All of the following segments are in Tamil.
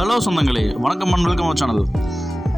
ஹலோ சொந்தங்களே வணக்கம் அண்ட் வெல்கம் சேனல்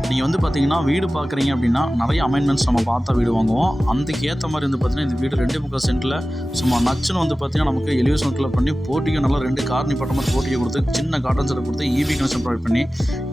நீங்கள் வந்து பார்த்தீங்கன்னா வீடு பார்க்குறீங்க அப்படின்னா நிறைய அமைன்மெண்ட்ஸ் நம்ம பார்த்தா வீடு வாங்குவோம். அதுக்கு ஏற்ற மாதிரி வந்து பார்த்தீங்கன்னா இந்த வீடு ரெண்டு முக்கால் சென்ட்டில் சும்மா நச்சுன்னு வந்து பார்த்தீங்கன்னா நமக்கு எலிவேஷன் கிளப் பண்ணி போட்டிக்கு நல்லா ரெண்டு கார்னி பட்டம் மாதிரி போட்டியை கொடுத்து சின்ன கார்டன் செட்டப் கொடுத்து ஈபி கனெக்ஷன் ப்ரொவைட் பண்ணி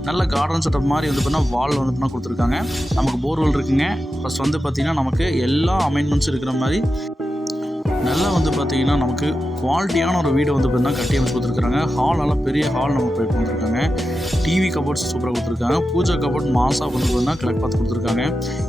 நல்ல கார்டன் செட்டப் மாதிரி வந்து பார்த்தீங்கன்னா வால் வந்து பண்ணால் கொடுத்துருக்காங்க. நமக்கு போர்வெல் இருக்குங்க. ப்ளஸ் வந்து பார்த்தீங்கன்னா நமக்கு எல்லா அமைன்மெண்ட்ஸும் இருக்கிற மாதிரி நல்லா வந்து பார்த்தீங்கன்னா நமக்கு குவாலிட்டியான ஒரு வீடு வந்து பார்த்திங்கன்னா கட்டி அமைச்சு கொடுத்துருக்காங்க ஹால் பெரிய ஹால் நம்ம போய் கொடுத்துருக்காங்க டிவி கபோர்ட்ஸ் சூப்பராக கொடுத்துருக்காங்க. பூஜா கபோர்ட் மாசாக வந்து பார்த்தீங்கன்னா கலெக்ட் பார்த்து கொடுத்துருக்காங்க.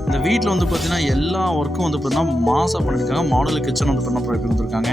இந்த வீட்டில் வந்து பார்த்தீங்கன்னா எல்லா ஒர்க்கும் வந்து பார்த்தீங்கன்னா மாசாக பண்ணியிருக்காங்க. மாடல் கிச்சன் வந்து பண்ண ப்ரொவைட் கொடுத்துருக்காங்க.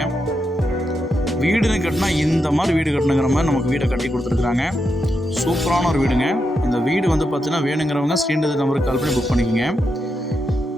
வீடுன்னு கட்டினா இந்த மாதிரி வீடு கட்டணுங்கிற மாதிரி நமக்கு வீடை கட்டி கொடுத்துருக்காங்க சூப்பரான ஒரு வீடுங்க. இந்த வீடு வந்து பார்த்தீங்கன்னா வேணுங்கிறவங்க ஸ்க்ரீன் நம்பருக்கு கால் பண்ணி புக் பண்ணிக்கோங்க.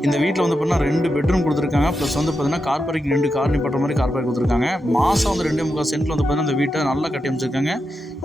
இந்த வீட்டில் வந்து பார்த்தீங்கன்னா ரெண்டு பெட்ரூம் கொடுத்துருக்காங்க. ப்ளஸ் வந்து பார்த்தீங்கன்னா கார் பார்க்கிங் ரெண்டு கார் நிப்பாட்டுற மாதிரி கார் பார்க் கொடுத்துருக்காங்க. மாதம் வந்து ரெண்டு முக்கால் சென்ட்டில் வந்து பார்த்தீங்கன்னா இந்த வீட்டை நல்லா கட்டி அமைச்சிருக்காங்க.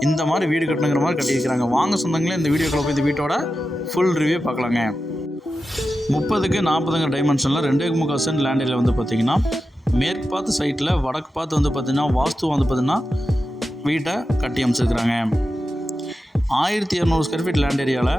இந்த மாதிரி வீடு கட்டணுங்கிற மாதிரி கட்டியிருக்கிறாங்க வாங்க சொந்தங்களே இந்த வீடியோக்குள்ள போய் இந்த வீட்டோட ஃபுல் ரிவ்யூ பார்க்கலாங்க. முப்பதுக்கு நாற்பதுங்க டைமென்ஷனில் ரெண்டே முக்கால் சென்ட் லேண்டில் வந்து பார்த்தீங்கன்னா மேற்கு பார்த்து சைட்டில் வடக்கு பார்த்து வந்து பார்த்தீங்கன்னா வாஸ்து வந்து பார்த்தீங்கன்னா வீட்டை கட்டி அமைச்சிருக்கிறாங்க. ஆயிரத்தி இரநூறு ஸ்கொயர் ஃபீட் லேண்ட் ஏரியாவில்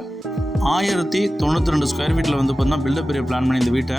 ஆயிரத்தி தொண்ணூற்றி ரெண்டு ஸ்கொயர் ஃபீட்டில் வந்து பார்த்தீங்கன்னா பில்டப் பெரிய பிளான் பண்ணி இந்த வீட்டை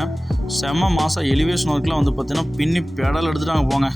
செம்ம மாதம் எலிவேஷன் ஒர்க்கில் வந்து பார்த்தீங்கன்னா பின்னி பெடல் எடுத்துட்டாங்க போங்க.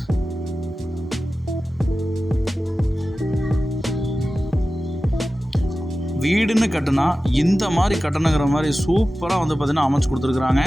வீடுன்னு கட்டினா இந்த மாதிரி கட்டணுங்கிற மாதிரி சூப்பராக வந்து பார்த்தீங்கன்னா அமைச்சு கொடுத்துருக்குறாங்க.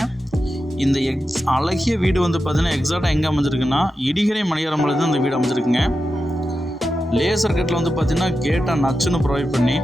இந்த எக்ஸ் அழகிய வீடு வந்து பார்த்தீங்கன்னா எக்ஸாக்டாக எங்கே அமைஞ்சிருக்குன்னா இடிகரை மணியாரம்பளம் தான் இந்த வீடு அமைஞ்சிருக்குங்க. லேசர் கட்டில் வந்து பார்த்தீங்கன்னா கேட்டாக நச்சுன்னு ப்ரொவைட் பண்ணி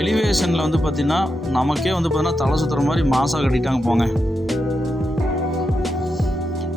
எலிவேஷனில் வந்து பார்த்தீங்கன்னா நமக்கே வந்து பார்த்தீங்கன்னா தலை சுற்றுற மாதிரி மாசாக கட்டிட்டாங்க போங்க.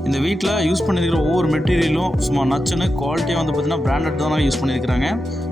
இந்த வீட்டில் யூஸ் பண்ணியிருக்கிற ஒவ்வொரு மெட்டீரியலும் சும்மா நச்சுன்னு குவாலிட்டியாக வந்து பார்த்தீங்கன்னா பிராண்டட் தான் யூஸ் பண்ணியிருக்கிறாங்க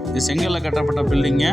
இது செங்கலில் கட்டப்பட்ட பில்டிங்க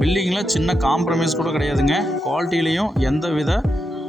பில்டிங்கில் சின்ன காம்ப்ரமைஸ் கூட கிடையாதுங்க. குவாலிட்டிலையும் எந்த வித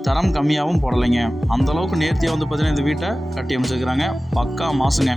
தரம் கம்மியாகவும் போடலைங்க. அந்தளவுக்கு நேர்த்தியாக வந்து பார்த்திங்கன்னா இந்த வீட்டை கட்டி அமைச்சிருக்கிறாங்க. பக்கா மாசுங்க.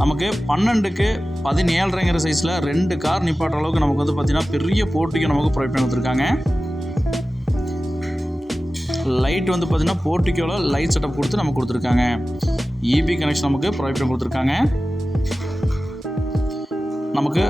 நமக்கு பன்னெண்டுக்கு பதினேழரைங்கிற சைஸில் ரெண்டு கார் நிப்பாட்டுற அளவுக்கு நமக்கு வந்து பார்த்தீங்கன்னா பெரிய போர்ட்டிக்கு நமக்கு ப்ரொவைட் பண்ணி கொடுத்துருக்காங்க. லைட் வந்து பார்த்தீங்கன்னா போர்ட்டிக்கோவில் லைட் செட்டப் கொடுத்து நமக்கு கொடுத்துருக்காங்க. இபி கனெக்ஷன் நமக்கு ப்ரொவைட் பண்ணி கொடுத்துருக்காங்க. நமக்கு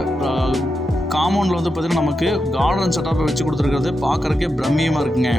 காம்பவுண்டில் வந்து பார்த்தீங்கன்னா நமக்கு கார்டன் செட்டப்பை வச்சு கொடுத்துருக்கிறது பார்க்குறக்கே பிரம்மியமாக இருக்குங்க.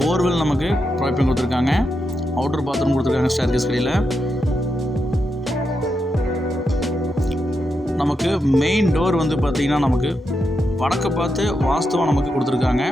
போர்வெல் நமக்கு ப்ரொவைட் பண்ணி கொடுத்துருக்காங்க. அவுட்டர் பாத்ரூம் கொடுத்துருக்காங்க ஸ்டேர்கேஸ் கடையில் நமக்கு மெயின் டோர் வந்து பார்த்திங்கன்னா நமக்கு வடக்கு பார்த்து வாஸ்துவாக நமக்கு கொடுத்துருக்காங்க.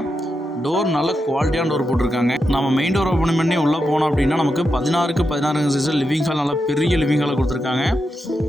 டோர் நல்ல குவாலிட்டியான டோர் போட்டிருக்காங்க. நம்ம மெயின் டோர் ஓப்பன் பண்ணி உள்ளே போனோம் அப்படின்னா நமக்கு பதினாறுக்கு பதினாறு சைஸில் லிவிங் ஹால் நல்லா பெரிய லிவிங் ஹாலை கொடுத்துருக்காங்க.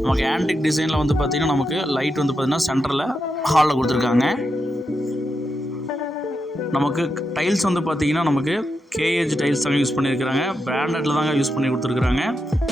நமக்கு ஆன்டிக் டிசைனில் வந்து பார்த்திங்கன்னா நமக்கு லைட் வந்து பார்த்திங்கன்னா சென்டரில் ஹாலில் கொடுத்துருக்காங்க. நமக்கு டைல்ஸ் வந்து பார்த்திங்கன்னா நமக்கு கேஏஜ் டைல்ஸ் தாங்க யூஸ் பண்ணியிருக்கிறாங்க. பிராண்டடில் தாங்க யூஸ் பண்ணி கொடுத்துருக்குறாங்க.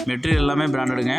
மெட்டீரியல் எல்லாமே பிராண்டடுங்க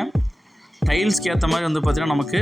டைல்ஸ்க்கு ஏற்ற மாதிரி வந்து பார்த்தீங்கன்னா நமக்கு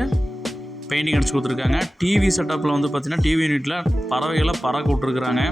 பெயிண்டிங் அடிச்சு கொடுத்துருக்காங்க. டிவி செட்டப்பில் வந்து பார்த்தீங்கன்னா டிவி யூனிட்டில் பறவைகளை பறக்க விட்ருக்குறாங்க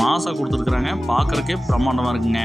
மாசாக கொடுத்துருக்குறாங்க. பார்க்குறக்கே பிரம்மாண்டமாக இருக்குங்க.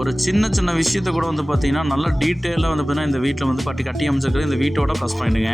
ஒரு சின்ன சின்ன விஷயத்த கூட வந்து பார்த்தீங்கன்னா நல்ல டீட்டெயிலாக வந்து பார்த்தீங்கன்னா இந்த வீட்டில் வந்து பட்டி கட்டி அமைச்சிருக்கிறது. இந்த வீட்டோட ப்ளஸ் பாயிண்ட்டுங்க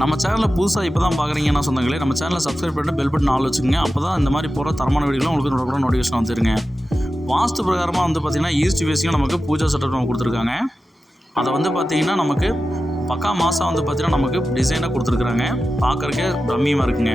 நம்ம சேனலில் புதுசாக இப்போ தான் பார்க்குறீங்கன்னா சொந்தங்களே நம்ம சேனலை சப்ஸ்கிரைப் பண்ணிட்டு பெல் பட்டன் ஆள் வச்சுக்கோங்க. அப்போ தான் இந்த மாதிரி போகிற தரமான வீடியோலாம் உங்களுக்கு கூட நோட்டிஃபிகேஷன் வந்துருங்க. வாஸ்து பிரகாரமாக வந்து பார்த்திங்கன்னா ஈஸ்ட் ஃபேஸிங்காக நமக்கு பூஜா செட்டப் நம்ம கொடுத்துருக்காங்க. அதை வந்து பார்த்திங்கன்னா நமக்கு பக்கா மாதம் வந்து பார்த்திங்கன்னா நமக்கு டிசைனாக கொடுத்துருக்குறாங்க பார்க்குறக்கே பிரம்மியமாக இருக்குங்க.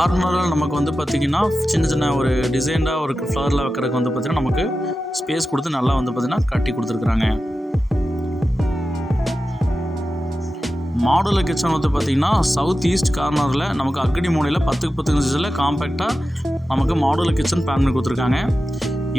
கார்னரில் நமக்கு வந்து பார்த்திங்கன்னா சின்ன சின்ன ஒரு டிசைனாக ஒரு ஃப்ளவரில் வைக்கிறதுக்கு வந்து பார்த்திங்கன்னா நமக்கு ஸ்பேஸ் கொடுத்து நல்லா வந்து பார்த்திங்கன்னா கட்டி கொடுத்துருக்குறாங்க. மாடுலர் கிச்சன் வந்து பார்த்திங்கன்னா சவுத் ஈஸ்ட் கார்னரில் நமக்கு அக்னி மூலையில் பத்துக்கு பத்துக்கு சைஸில் காம்பேக்டாக நமக்கு மாடுலர் கிச்சன் பிளான் பண்ணி கொடுத்துருக்காங்க.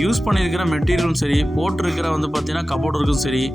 யூஸ் பண்ணியிருக்கிற மெட்டீரியலும் சரி போட்டிருக்கிற வந்து பார்த்திங்கன்னா கபோர்டுக்கும் சரி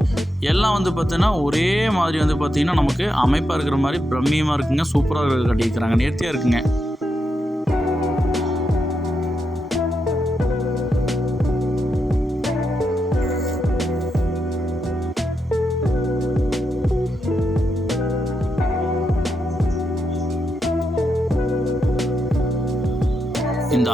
எல்லாம் வந்து பார்த்திங்கன்னா ஒரே மாதிரி வந்து பார்த்திங்கன்னா நமக்கு அமைப்பாக இருக்கிற மாதிரி பிரம்மியமாக இருக்குங்க சூப்பராக கட்டியிருக்கிறாங்க நேர்த்தியாக இருக்குங்க.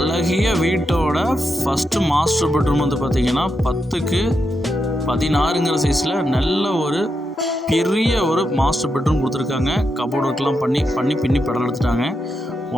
அழகிய வீட்டோட ஃபஸ்ட்டு மாஸ்டர் பெட்ரூம் வந்து பார்த்தீங்கன்னா பத்துக்கு பதினாறுங்கிற சைஸில் நல்ல ஒரு பெரிய ஒரு மாஸ்டர் பெட்ரூம் கொடுத்துருக்காங்க. கபோர்ட் ஒர்க்லாம் பண்ணி பண்ணி பின்னி பெடல் எடுத்துட்டாங்க.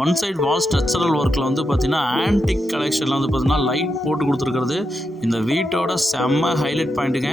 ஒன் சைட் வால் ஸ்ட்ரக்சரல் ஒர்க்கில் வந்து பார்த்திங்கன்னா ஆன்டிக் கலெக்ஷனில் வந்து பார்த்திங்கன்னா லைட் போட்டு கொடுத்துருக்கிறது. இந்த வீட்டோட செம்ம ஹைலைட் பாயிண்ட்டுங்க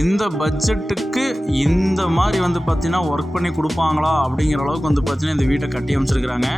இந்த பட்ஜெட்டுக்கு இந்த மாதிரி வந்து பார்த்தீங்கன்னா ஒர்க் பண்ணி கொடுப்பாங்களா அப்படிங்கிற அளவுக்கு வந்து பார்த்தீங்கன்னா இந்த வீட்டை கட்டி அமைச்சிருக்கிறாங்க.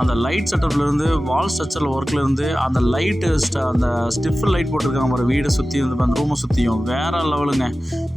அந்த லைட் செட்டப்லேருந்து வால் ஸ்ட்ரக்சரில் ஒர்க்லேருந்து அந்த லைட்டு அந்த ஸ்டிஃப் லைட் போட்டிருக்காங்க ஒரு வீடை சுற்றி வந்து அந்த ரூமை சுற்றியும் வேறு லெவலுங்க.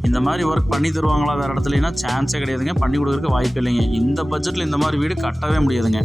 இந்த மாதிரி ஒர்க் பண்ணி தருவாங்களா வேறு இடத்துலனா சான்ஸே கிடையாதுங்க. பண்ணி கொடுக்குறதுக்கு வாய்ப்பு இல்லைங்க. இந்த பட்ஜெட்டில் இந்த மாதிரி வீடு கட்டவே முடியாதுங்க.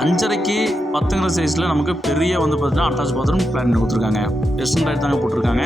அஞ்சரைக்கு பத்துங்கிற சைஸில் நமக்கு பெரிய வந்து பார்த்தீங்கன்னா அட்டாச் பாத்ரூம் பிளான் பண்ணி கொடுத்துருக்காங்க. வெஸ்டர்ன் லைட் தாங்க போட்டிருக்காங்க.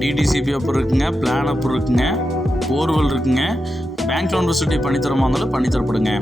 டிடிசிபி அப்புறம் இருக்குங்க பிளான் அப்புறம் இருக்குங்க போர்வெல் இருக்குங்க பேங்க் லோன் ஃபெசிலிட்டி பண்ணித்தரமா இருந்தாலும் பண்ணித்தரப்படுங்க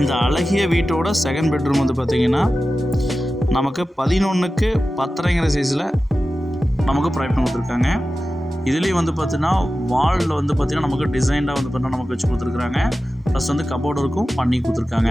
இந்த அழகிய வீட்டோட செகண்ட் பெட்ரூம் வந்து பார்த்திங்கன்னா நமக்கு பதினொன்றுக்கு பத்தரைங்கிற சைஸில் நமக்கு ப்ரொவைட் பண்ணி கொடுத்துருக்காங்க. இதுலேயும் வந்து பார்த்தீங்கன்னா வாலில் வந்து பார்த்திங்கன்னா நமக்கு டிசைனாக வந்து பார்த்தீங்கன்னா நமக்கு வச்சு கொடுத்துருக்குறாங்க. ப்ளஸ் வந்து கபோர்டு இருக்கும் பண்ணி கொடுத்துருக்காங்க.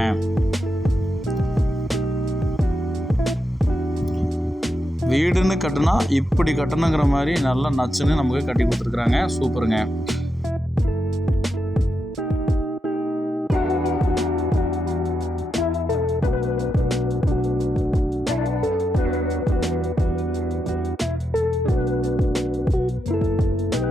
வீடுன்னு கட்டினா இப்படி கட்டணுங்கிற மாதிரி நல்லா நச்சுன்னு நமக்கு கட்டி கொடுத்துருக்குறாங்க. சூப்பருங்க.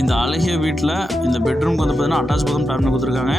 இந்த அழகிய வீட்டில் இந்த பெட்ரூம்க்கு வந்து பார்த்தீங்கன்னா அட்டாச் பாத்ரூம் பிளான் கொடுத்துருக்காங்க.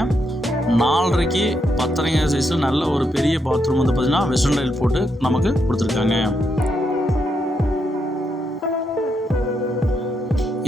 நாலரைக்கு அத்தனை சைஸில் நல்ல ஒரு பெரிய பாத்ரூம் வந்து பார்த்தீங்கன்னா வெஸ்டர்ன் டைல் போட்டு நமக்கு கொடுத்துருக்காங்க.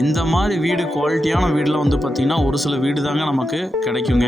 இந்த மாதிரி வீடு குவாலிட்டியான வீடில் வந்து பார்த்திங்கன்னா ஒரு சில வீடு தாங்க நமக்கு கிடைக்குங்க.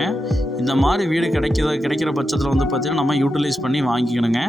இந்த மாதிரி வீடு கிடைக்கிற கிடைக்கிற பட்சத்தில் வந்து பார்த்திங்கன்னா நம்ம யூட்டிலைஸ் பண்ணி வாங்கிக்கணுங்க.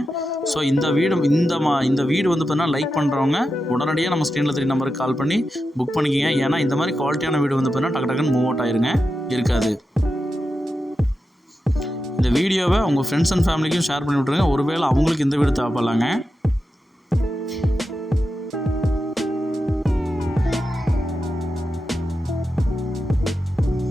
ஸோ இந்த வீடு இந்த மா இந்த வீடு வந்து பார்த்திங்கன்னா லைக் பண்ணுறவங்க உடனடியாக நம்ம ஸ்க்ரீனில் த்ரீ நம்பருக்கு கால் பண்ணி புக் பண்ணிக்கோங்க. ஏன்னா இந்த மாதிரி குவாலிட்டியான வீடு வந்து பார்த்திங்கன்னா டக்கு டக்குன்னு மூவ் அவுட் ஆயிருங்க. இருக்காது. இந்த வீடியோவை உங்கள் ஃப்ரெண்ட்ஸ் அண்ட் ஃபேமிலிக்கும் ஷேர் பண்ணி விட்ருங்க ஒருவேளை அவங்களுக்கு இந்த வீடு தேவைப்படலாங்க.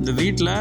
இந்த வீட்டில்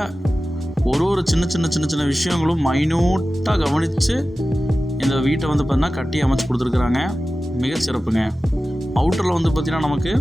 ஒரு ஒரு சின்ன சின்ன சின்ன சின்ன விஷயங்களும் மைனூட்டாக கவனித்து இந்த வீட்டை வந்து பார்த்தீங்கன்னா கட்டி அமைச்சு கொடுத்துருக்குறாங்க. மிக சிறப்புங்க. அவுட்டரில் வந்து பார்த்திங்கன்னா நமக்கு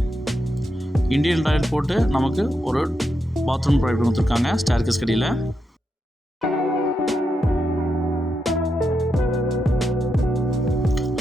இந்தியன் டாய்லெட் போட்டு நமக்கு ஒரு பாத்ரூம் ப்ரொவைட் பண்ணி கொடுத்துருக்காங்க. ஸ்டேர்கஸ் கடையில்.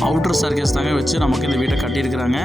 அவுட்டர் சர்க்கேஸ் தாங்க வச்சு நமக்கு இந்த வீட்டை கட்டியிருக்கிறாங்க.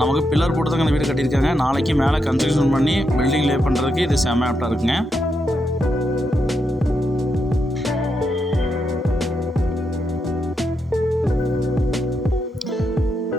நமக்கு பில்லர் போட்டு தாங்க இந்த வீடு கட்டியிருக்காங்க. நாளைக்கு மேலே கன்ஸ்ட்ரக்ஷன் பண்ணி பில்டிங் லே பண்ணுறதுக்கு இது செம ஆப்டாக இருக்குங்க.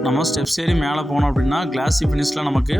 நம்ம ஸ்டெப்ஸ் ஏறி மேலே போனோம் அப்படின்னா கிளாஸி ஃபினிஷில் நமக்கு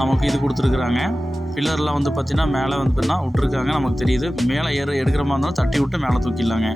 நமக்கு இது கொடுத்துருக்குறாங்க. பில்லர்லாம் வந்து பார்த்திங்கன்னா மேலே வந்து பார்த்தீங்கன்னா விட்ருக்காங்க நமக்கு தெரியுது. மேலே ஏற எடுக்கிற மாதிரி இருந்தாலும் தட்டி விட்டு மேலே தூக்கிடலாங்க.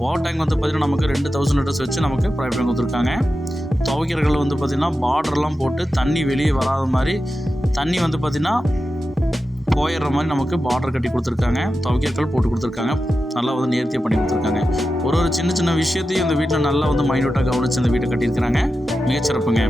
வாட்டர் டேங்க் வந்து பார்த்திங்கன்னா நமக்கு ரெண்டு தௌசண்ட் லிட்டர்ஸ் வச்சு நமக்கு ப்ரைவேட் கொடுத்துருக்காங்க. துவைக்கிறர்கள் வந்து பார்த்திங்கன்னா பார்டர்லாம் போட்டு தண்ணி வெளியே வராத மாதிரி தண்ணி வந்து பார்த்திங்கன்னா போயிடுற மாதிரி நமக்கு பார்டர் கட்டி கொடுத்துருக்காங்க. துவைக்கிறர்கள் போட்டு கொடுத்துருக்காங்க. நல்லா வந்து நேர்த்தியாக பண்ணி கொடுத்துருக்காங்க. ஒரு ஒரு சின்ன சின்ன விஷயத்தையும் இந்த வீட்டில் நல்லா வந்து மைனூட்டாக கவனித்து இந்த வீட்டை கட்டியிருக்கிறாங்க. மிகச்சிறப்புங்க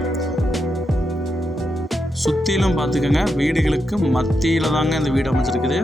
சுற்றிலும் பார்த்துக்கோங்க வீடுகளுக்கு மத்தியில் தாங்க இந்த வீடு அமைச்சிருக்குது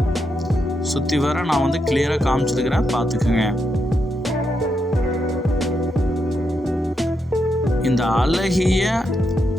சுற்றி வர நான் வந்து கிளியராக காமிச்சிருக்கிறேன். பார்த்துக்கோங்க இந்த அழகிய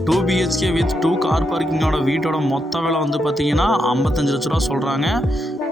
two BHK with two car பார்க்கிங்கோட வீட்டோட மொத்த விலை வந்து பார்த்தீங்கன்னா ஐம்பத்தஞ்சு லட்ச ரூபா சொல்கிறாங்க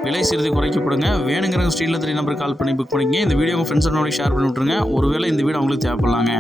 விலை சிறிது குறைக்கப்படுங்க வேணுங்கிற ஸ்ட்ரீட்டில் த்ரீ நம்பருக்கு கால் பண்ணி புக் பண்ணிக்கங்க. இந்த வீடியோ உங்கள் ஃப்ரெண்ட்ஸ் அண்ட் ஷேர் பண்ணி விட்ருங்க ஒருவேளை இந்த வீடு அவங்களுக்கு தேவைப்படலாங்க.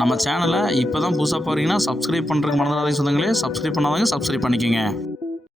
நம்ம சேனலை இப்போ தான் புதுசாக பாருங்கன்னா சப்ஸ்கிரைப் பண்ணுறதுக்கு மறந்துடாதீங்க சொந்தங்களே. சப்ஸ்கிரைப் பண்ணாதாங்க சப்ஸ்கிரைப் பண்ணிக்கோங்க.